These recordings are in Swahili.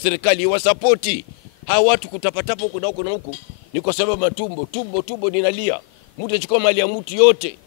serikali iwasapoti hawa watu kutapatapa huku na huku na huku, ni kwa sababu matumbo tumbo tumbo ninalia. Mtu anachukua mali ya mtu yote,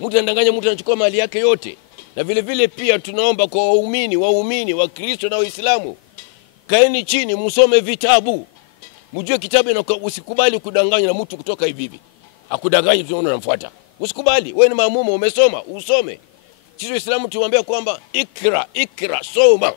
mtu anadanganya, mtu anachukua mali yake yote. Na vile vile pia tunaomba kwa waumini, waumini wa Kristo na Waislamu, kaeni chini, msome vitabu, mjue kitabu, na usikubali kudanganywa na mtu kutoka hivi hivi, akudanganya tunaona unamfuata. Usikubali, wewe ni maamuma, umesoma, usome. Sisi Waislamu tuwaambia kwamba ikra, ikra, soma.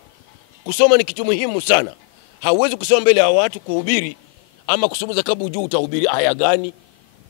Kusoma ni kitu muhimu sana. Hauwezi kusoma mbele ya watu kuhubiri ama kusumuza kabla ujue utahubiri aya gani,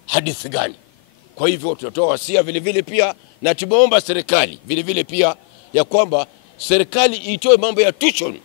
hadithi gani. Kwa hivyo tunatoa wasia vile vile pia, na tumeomba serikali vile vile pia ya kwamba serikali itoe mambo ya tuition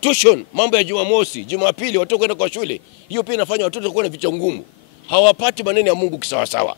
tuition, mambo ya Jumamosi, Jumapili watoto kwenda kwa shule. Hiyo pia inafanya watoto kuwa na vichwa ngumu, hawapati maneno ya Mungu kisawasawa.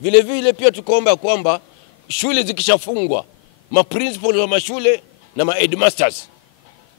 Vile vile pia tukaomba kwamba shule zikishafungwa, maprincipal wa mashule na ma headmasters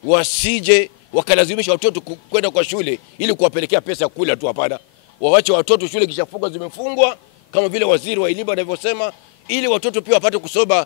wasije wakalazimisha watoto kwenda kwa shule ili kuwapelekea pesa ya kula tu. Hapana, wawache watoto shule kishafungwa, zimefungwa kama vile waziri wa elimu anavyosema, ili watoto pia wapate kusoma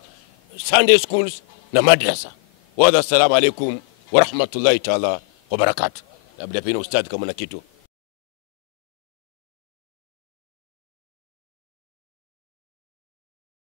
Sunday schools na madrasa. Wadha, assalamu alaikum warahmatullahi taala wabarakatu. Labda pengine ustadhi kama na kitu